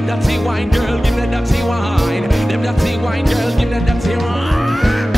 Them dirty wine, girl. Give me that dirty wine. Them dirty wine, girl. Give me that dirty wine.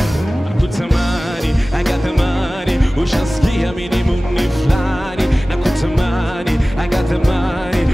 I put some money, I got the money. Who shall scare me? The moon is flying. I put some money, I got the money.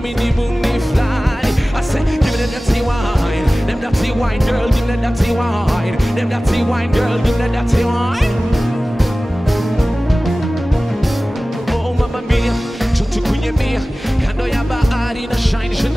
Me? The moon is flying. I say, give me that dirty wine, them dirty wine, girl. Give me that dirty wine, them dirty wine, girl. Give me that dirty wine. Oh, mamma mia, tutto kwenye mia kando ya bahari na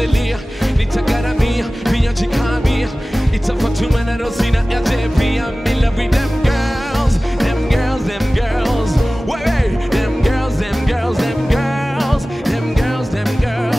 shine chandelier nitagaramia vinywaji kamia itafatuma na rosina ya jepi I'm in love with them girls. Them girls them girls. Wait, them girls them girls them girls. Them girls them girls.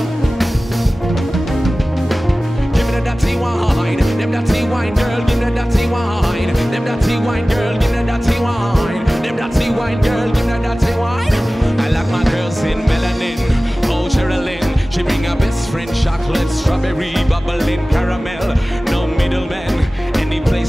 Give me the dirty wine, them dirty wine, girl. Give me the dirty wine, them dirty wine, girl. Give me the dirty wine, them dirty wine, girl. Give me the dirty wine. I like my girls in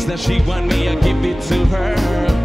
That she want me, I give it to her.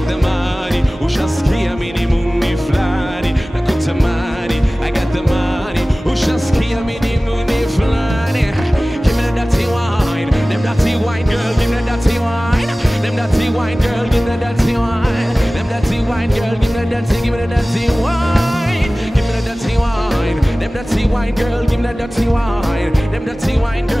wine, girl, give me that dirty wine. Them dirty wine, girl.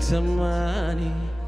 to Tamani.